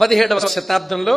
పదిహేడవ శతాబ్దంలో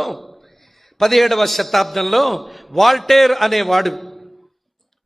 పదిహేడవ శతాబ్దంలో వాల్టేర్ అనేవాడు.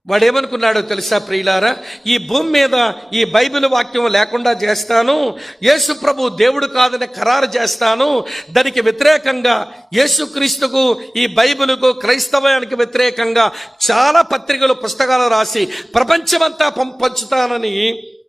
వాడేమనుకున్నాడో తెలుసా ప్రియులారా? ఈ భూమి మీద ఈ బైబిల్ వాక్యం లేకుండా చేస్తాను యేసు ప్రభు దేవుడు కాదని ఖరారు చేస్తాను దానికి వ్యతిరేకంగా యేసుక్రీస్తుకు ఈ బైబిలుకు క్రైస్తవానికి వ్యతిరేకంగా చాలా పత్రికలు పుస్తకాలు రాసి ప్రపంచమంతా పంపంచుతానని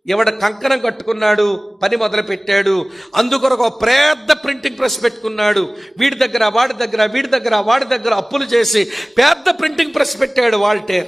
ఎవడ కంకణం కట్టుకున్నాడు పని మొదలు పెట్టాడు అందుకొరకు ఒక పెద్ద ప్రింటింగ్ ప్రెస్ పెట్టుకున్నాడు. వీడి దగ్గర వాడి దగ్గర వీడి దగ్గర వాడి దగ్గర అప్పులు చేసి పెద్ద ప్రింటింగ్ ప్రెస్ పెట్టాడు వాల్టేర్.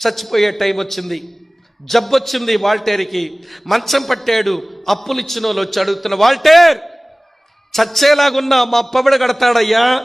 చచ్చిపోయే టైం వచ్చింది. జబ్బు వచ్చింది వాల్టేర్కి. మంచం పట్టాడు అప్పులు ఇచ్చిన వాళ్ళు వచ్చి అడుగుతున్న వాల్టేర్ చచ్చేలాగున్నా మా అప్పబడి కడతాడయ్యా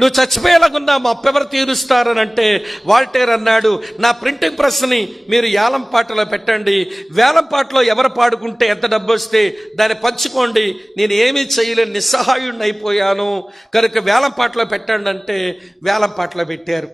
నువ్వు చచ్చిపోయేలాగున్నా మా అప్పెవరు తీరుస్తారని అంటే వాల్టేర్ అన్నాడు. నా ప్రింటింగ్ ప్రెస్ని మీరు యాలం పాటలో పెట్టండి. వేలం పాటలో ఎవరు పాడుకుంటే ఎంత డబ్బు వస్తే దాన్ని పంచుకోండి. నేను ఏమీ చేయలేని నిస్సహాయుడిని అయిపోయాను కనుక వేలం పాటలో పెట్టండి అంటే వేలం పాటలో పెట్టారు.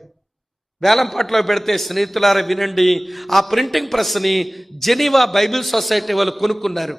వేలంపాట్లో పెడితే స్నేహితులారా వినండి. ఆ ప్రింటింగ్ ప్రెస్ని జెనీవా బైబిల్ సొసైటీ వాళ్ళు కొనుక్కున్నారు.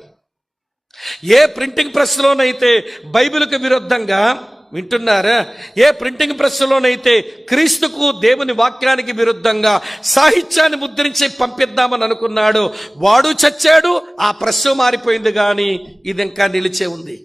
ఏ ప్రింటింగ్ ప్రెస్లోనైతే బైబిల్కి విరుద్ధంగా వింటున్నారా? ఏ ప్రింటింగ్ ప్రెస్లోనైతే క్రీస్తుకు దేవుని వాక్యానికి విరుద్ధంగా సాహిత్యాన్ని ముద్రించి పంపిద్దామని అనుకున్నాడు వాడు చచ్చాడు ఆ ప్రెస్ మారిపోయింది కానీ ఇది ఇంకా నిలిచే ఉంది.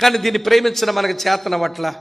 కానీ దీన్ని ప్రేమించడం మనకు చేతనవట్ల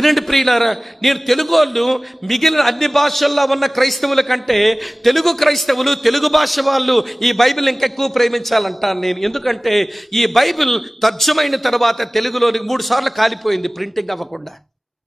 వినండి ప్రియులారా నేను తెలుగు వాళ్ళు మిగిలిన అన్ని భాషల్లో ఉన్న క్రైస్తవుల కంటే తెలుగు క్రైస్తవులు తెలుగు భాష వాళ్ళు ఈ బైబిల్ ఇంకెక్కువ ప్రేమించాలంటాను నేను. ఎందుకంటే ఈ బైబిల్ తర్జమైన తర్వాత తెలుగులోని మూడు సార్లు కాలిపోయింది ప్రింటింగ్ అవ్వకుండా.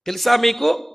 తెలుసా మీకు?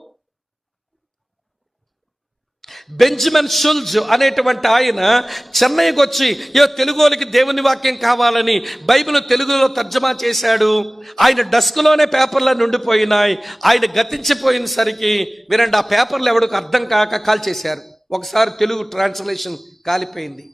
బెంజమిన్ షుల్జ్ అనేటువంటి ఆయన చెన్నైకి వచ్చి ఏ తెలుగులోకి దేవుని వాక్యం కావాలని బైబిల్ తెలుగులో తర్జమా చేశాడు. ఆయన డస్క్లోనే పేపర్లు ఉండిపోయినాయి ఆయన గతించిపోయిన సరికి వినండి ఆ పేపర్లు ఎవడికి అర్థం కాక కాల్ చేశారు ఒకసారి తెలుగు ట్రాన్స్లేషన్ కాలిపోయింది.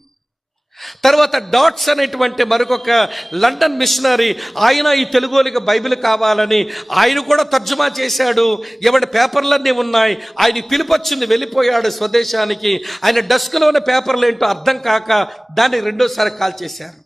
తర్వాత డాట్స్ అనేటువంటి మరొక లండన్ మిషనరీ ఆయన ఈ తెలుగులోకి బైబిల్ కావాలని ఆయన కూడా తర్జుమా చేశాడు. ఎవడి పేపర్లన్నీ ఉన్నాయి. ఆయన పిలుపొచ్చింది వెళ్ళిపోయాడు స్వదేశానికి. ఆయన డస్క్లో ఉన్న పేపర్లు ఏంటో అర్థం కాక దాన్ని రెండోసారి కాల్ చేశారు.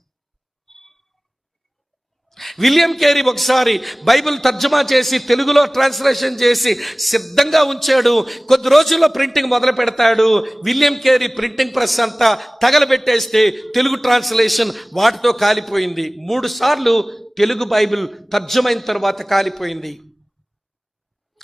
విలియం కేరీ ఒకసారి బైబిల్ తర్జుమా చేసి తెలుగులో ట్రాన్స్లేషన్ చేసి సిద్ధంగా ఉంచాడు. కొద్ది రోజుల్లో ప్రింటింగ్ మొదలు పెడతాడు. విలియం కేరీ ప్రింటింగ్ ప్రెస్ అంతా తగలబెట్టేస్తే తెలుగు ట్రాన్స్లేషన్ వాటితో కాలిపోయింది. మూడు సార్లు తెలుగు బైబిల్ తర్జమైన తర్వాత కాలిపోయింది.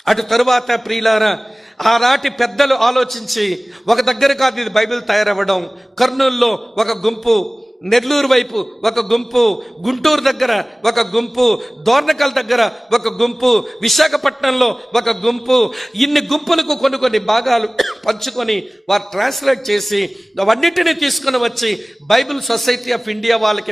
అటు తరువాత ప్రియులారా ఆనాటి పెద్దలు ఆలోచించి ఒక దగ్గర కాదు ఇది బైబిల్ తయారవ్వడం. కర్నూల్లో ఒక గుంపు నెల్లూరు వైపు ఒక గుంపు గుంటూరు దగ్గర ఒక గుంపు దోర్నకల్ దగ్గర ఒక గుంపు విశాఖపట్నంలో ఒక గుంపు. ఇన్ని గుంపులకు కొన్ని కొన్ని భాగాలు పంచుకొని వారు ట్రాన్స్లేట్ చేసి అవన్నిటిని తీసుకుని వచ్చి బైబిల్ సొసైటీ ఆఫ్ ఇండియా వాళ్ళకి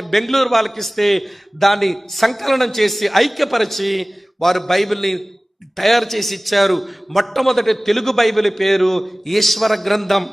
బెంగళూరు వాళ్ళకి ఇస్తే దాన్ని సంకలనం చేసి ఐక్యపరిచి వారు బైబిల్ని తయారు చేసి ఇచ్చారు. మొట్టమొదటి తెలుగు బైబిల్ పేరు ఈశ్వర గ్రంథం.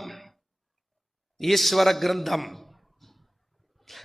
ఈశ్వర గ్రంథం.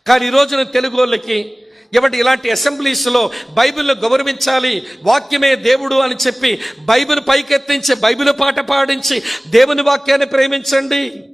కానీ ఈ రోజున తెలుగు వాళ్ళకి ఎవటి ఇలాంటి అసెంబ్లీస్లో బైబిల్ను గౌరవించాలి వాక్యమే దేవుడు అని చెప్పి బైబిల్ పైకెత్తించి బైబిల్ పాట పాడించి దేవుని వాక్యాన్ని ప్రేమించండి.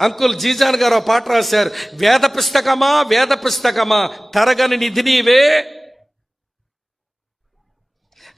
అంకుల్ జీజాన్ గారు పాట రాశారు వేద పుస్తకమా వేద పుస్తకమా తరగని నిధి నీవే.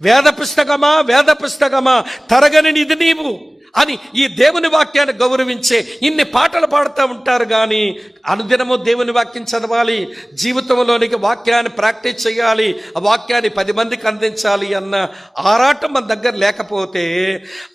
వేద పుస్తకమా వేద పుస్తకమా తరగని నిధి నీవు. అని ఈ దేవుని వాక్యాన్ని గౌరవించే ఇన్ని పాటలు పాడుతూ ఉంటారు కానీ అనుదినము దేవుని వాక్యం చదవాలి జీవితంలోనికి వాక్యాన్ని ప్రాక్టీస్ చేయాలి ఆ వాక్యాన్ని పది మందికి అందించాలి అన్న ఆరాటం మన దగ్గర లేకపోతే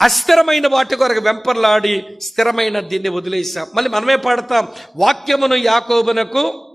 అస్థిరమైన వాటి కొరకు వెంపర్లాడి స్థిరమైన దీన్ని వదిలేసాం మళ్ళీ మనమే పాడతాం వాక్యమును యాకోబునకు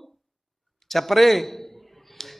చెప్పరే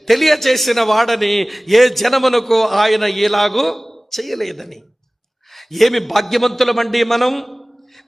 తెలియచేసిన వాడని ఏ జనమునకు ఆయన ఇలాగూ చేయలేదని. ఏమి భాగ్యవంతులమండి మనం?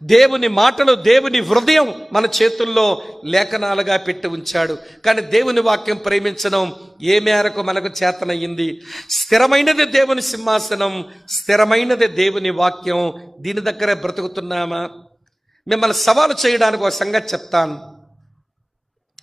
దేవుని మాటలు దేవుని హృదయం మన చేతుల్లో లేఖనాలుగా పెట్టి ఉంచాడు. కానీ దేవుని వాక్యం ప్రేమించడం ఏ మేరకు మనకు చేతనయ్యింది? స్థిరమైనది దేవుని సింహాసనం స్థిరమైనది దేవుని వాక్యం. దీని దగ్గరే బ్రతుకుతున్నామా? మిమ్మల్ని సవాలు చేయడానికి ఒక సంగతి చెప్తాను.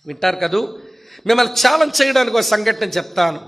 వింటారు కదూ? మిమ్మల్ని ఛాలెంజ్ చేయడానికి ఒక సంఘటన చెప్తాను.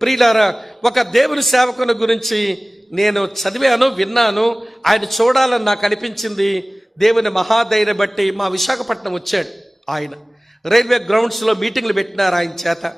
ప్రియులారా ఒక దేవుని సేవకుని గురించి నేను చదివాను విన్నాను ఆయన చూడాలని నాకు అనిపించింది. దేవుని మహాధైర్య బట్టి మా విశాఖపట్నం వచ్చాడు ఆయన. రైల్వే గ్రౌండ్స్లో మీటింగ్లు పెట్టినారు ఆయన చేత.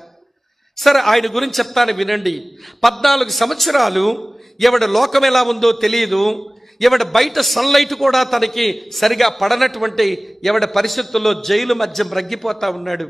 సరే ఆయన గురించి చెప్తాను వినండి. పద్నాలుగు సంవత్సరాలు ఎవడ లోకం ఎలా ఉందో తెలియదు ఎవడ బయట సన్లైట్ కూడా తనకి సరిగా పడనటువంటి ఎవడ పరిస్థితుల్లో జైలు మధ్య మ్రగ్గిపోతా ఉన్నాడు.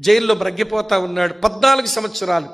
జైల్లో మ్రగ్గిపోతా ఉన్నాడు. పద్నాలుగు సంవత్సరాలు.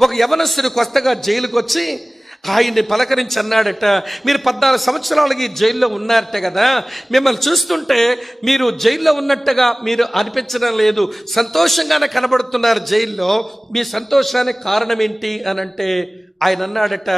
ఒక యవనస్తుడు కొత్తగా జైలుకు వచ్చి ఆయన్ని పలకరించి అన్నాడట మీరు పద్నాలుగు సంవత్సరాలకి జైల్లో ఉన్నారట కదా. మిమ్మల్ని చూస్తుంటే మీరు జైల్లో ఉన్నట్టుగా మీరు అనిపించడం లేదు. సంతోషంగానే కనబడుతున్నారు జైల్లో. మీ సంతోషానికి కారణం ఏంటి అని అంటే ఆయన అన్నాడట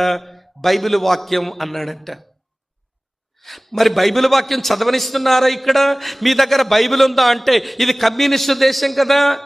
బైబిల్ వాక్యం అన్నాడట. మరి బైబిల్ వాక్యం చదవనిస్తున్నారా ఇక్కడ? మీ దగ్గర బైబిల్ ఉందా అంటే ఇది కమ్యూనిస్టు దేశం కదా.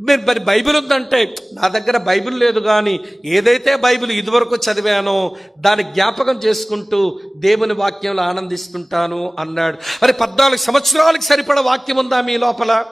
మీరు మరి బైబిల్ ఉందంటే నా దగ్గర బైబిల్ లేదు కానీ ఏదైతే బైబిల్ ఇదివరకు చదివానో దాన్ని జ్ఞాపకం చేసుకుంటూ దేవుని వాక్యంలో ఆనందిస్తుంటాను అన్నాడు. మరి పద్నాలుగు సంవత్సరాలకు సరిపడ వాక్యం ఉందా మీ లోపల?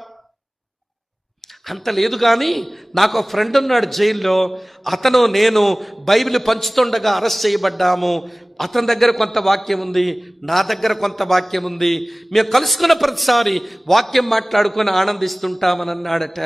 అంత లేదు కానీ నాకు ఒక ఫ్రెండ్ ఉన్నాడు జైల్లో. అతను నేను బైబిల్ పంచుతుండగా అరెస్ట్ చేయబడ్డాము. అతని దగ్గర కొంత వాక్యం ఉంది నా దగ్గర కొంత వాక్యం ఉంది. మేము కలుసుకున్న ప్రతిసారి వాక్యం మాట్లాడుకొని ఆనందిస్తుంటామని అన్నాడట.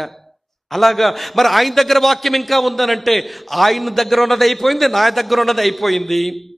అలాగా మరి ఆయన దగ్గర వాక్యం ఇంకా ఉందనంటే ఆయన దగ్గర ఉన్నది అయిపోయింది నా దగ్గర ఉన్నది అయిపోయింది.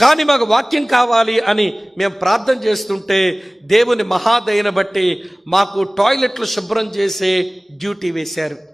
కానీ మాకు వాక్యం కావాలి అని మేము ప్రార్థన చేస్తుంటే దేవుని మహాదయను బట్టి మాకు టాయిలెట్లు శుభ్రం చేసే డ్యూటీ వేశారు.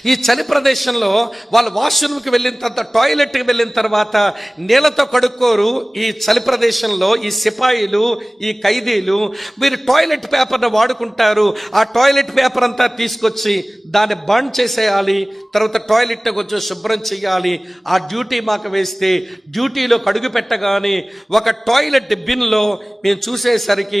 ఈ చలి ప్రదేశంలో వాళ్ళు వాష్రూమ్కి వెళ్ళిన తర్వాత టాయిలెట్కి వెళ్ళిన తర్వాత నీళ్ళతో కడుక్కోరు ఈ చలి ప్రదేశంలో ఈ సిపాయిలు ఈ ఖైదీలు. వీరు టాయిలెట్ పేపర్ను వాడుకుంటారు. ఆ టాయిలెట్ పేపర్ అంతా తీసుకొచ్చి దాన్ని బండ్ చేసేయాలి తర్వాత టాయిలెట్ని కొంచెం శుభ్రం చేయాలి. ఆ డ్యూటీ మాకు వేస్తే డ్యూటీలో కడుగు పెట్టగానే ఒక టాయిలెట్ బిన్లో మేము చూసేసరికి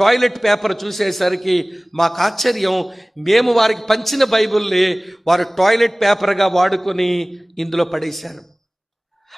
టాయిలెట్ పేపర్ చూసేసరికి మాకు ఆశ్చర్యం. మేము వారికి పంచిన బైబుల్ని వారు టాయిలెట్ పేపర్గా వాడుకొని ఇందులో పడేశారు.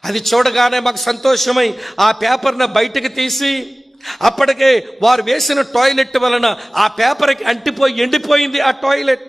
అది చూడగానే మాకు సంతోషమై ఆ పేపర్ను బయటకు తీసి అప్పటికే వారు వేసిన టాయిలెట్ వలన ఆ పేపర్కి అంటిపోయి ఎండిపోయింది ఆ టాయిలెట్.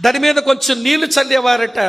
దాని మీద కొంచెం నీళ్ళు చల్లేవారట.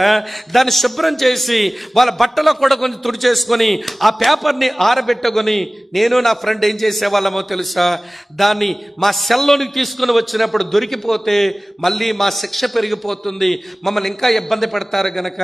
దాన్ని శుభ్రం చేసి వాళ్ళ బట్టలో కూడా కొంచెం తుడి చేసుకొని ఆ పేపర్ని ఆరబెట్టుకొని నేను నా ఫ్రెండ్ ఏం చేసేవాళ్ళమో తెలుసా? దాన్ని మా సెల్లోనికి తీసుకుని వచ్చినప్పుడు దొరికిపోతే మళ్ళీ మా శిక్ష పెరిగిపోతుంది. మమ్మల్ని ఇంకా ఇబ్బంది పడతారు గనక.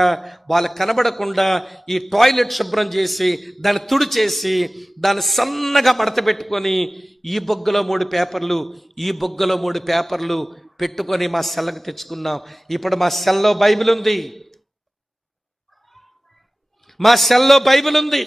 వాళ్ళు కనబడకుండా ఈ టాయిలెట్ శుభ్రం చేసి దాన్ని తుడి చేసి దాన్ని సన్నగా మడత పెట్టుకొని ఈ బొగ్గలో మూడు పేపర్లు ఈ బొగ్గలో మూడు పేపర్లు పెట్టుకొని మా సెల్లకు తెచ్చుకున్నాం. ఇప్పుడు మా సెల్లో బైబిల్ ఉంది మా సెల్లో బైబిల్ ఉంది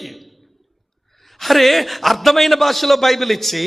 అరే అర్థమైన భాషలో బైబిల్ ఇచ్చి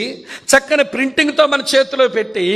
చక్కని ప్రింటింగ్తో మన చేతిలో పెట్టి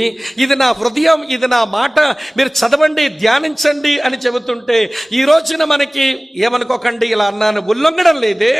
ఇది నా హృదయం ఇది నా మాట మీరు చదవండి ధ్యానించండి అని చెబుతుంటే ఈ రోజున మనకి ఏమనుకోకండి ఇలా అన్నాను ఉల్లంఘడం లేదే.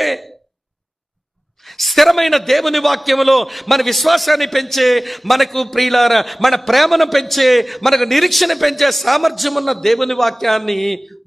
స్థిరమైన దేవుని వాక్యములో మన విశ్వాసాన్ని పెంచే మనకు ప్రియులార మన ప్రేమను పెంచే మనకు నిరీక్షణ పెంచే సామర్థ్యం ఉన్న దేవుని వాక్యాన్ని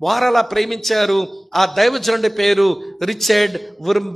వారలా ప్రేమించారు. ఆ దైవజనుడి పేరు రిచర్డ్ వుర్మ్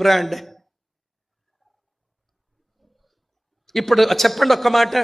ఇప్పుడు చెప్పండి ఒక్క మాట.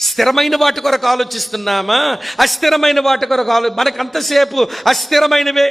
స్థిరమైన వాటి కొరకు ఆలోచిస్తున్నామా? అస్థిరమైన వాటి కొరకు ఆలో మనకంతసేపు అస్థిరమైనవే?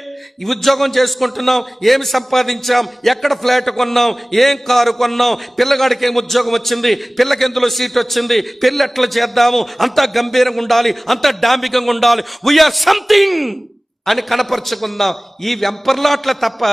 ఉద్యోగం చేసుకుంటున్నాం ఏమి సంపాదించాం ఎక్కడ ఫ్లాట్ కొన్నాం ఏం కారు కొన్నాం పిల్లగాడికి ఏం ఉద్యోగం వచ్చింది పిల్లకి ఎందులో సీట్ వచ్చింది పిల్ల ఎట్లా చేద్దాము అంతా గంభీరంగా ఉండాలి అంతా డాంబికంగా ఉండాలి. వీఆర్ సంథింగ్ అని కనపరుచుకుందాం. ఈ వెంపర్లాట్ల తప్ప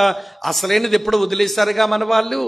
అసలైనది ఎప్పుడు వదిలేశారుగా మన వాళ్ళు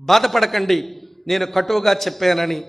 బాధపడకండి. నేను కటువుగా చెప్పానని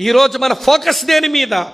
ఈరోజు మన ఫోకస్ దేని మీద?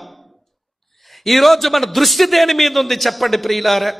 ఈరోజు మన దృష్టి దేని మీద ఉంది చెప్పండి ప్రియులారా?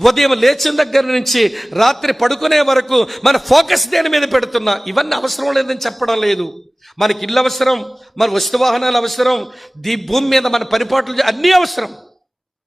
ఉదయం లేచిన దగ్గర నుంచి రాత్రి పడుకునే వరకు మన ఫోకస్ దేని మీద పెడుతున్నా? ఇవన్నీ అవసరం లేదని చెప్పడం లేదు. మనకి ఇల్లు అవసరం మన వస్తు వాహనాలు అవసరం దీ భూమి మీద మన పరిపాట్లు అన్నీ అవసరం.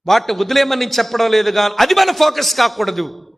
వాటిని వదిలేమని నేను చెప్పడం లేదు కానీ అది మన ఫోకస్ కాకూడదు.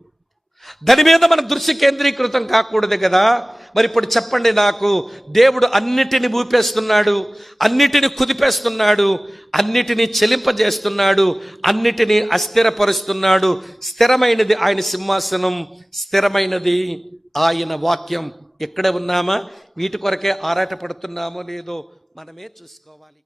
దాని మీద మన దృష్టి కేంద్రీకృతం కాకూడదు కదా. మరి ఇప్పుడు చెప్పండి నాకు దేవుడు అన్నిటిని ఊపేస్తున్నాడు అన్నిటిని కుదిపేస్తున్నాడు అన్నిటినీ చెలింపజేస్తున్నాడు అన్నిటినీ అస్థిరపరుస్తున్నాడు. స్థిరమైనది ఆయన సింహాసనం స్థిరమైనది ఆయన వాక్యం. ఎక్కడ ఉన్నామా? వీటి కొరకే ఆరాటపడుతున్నామో లేదో మనమే చూసుకోవాలి.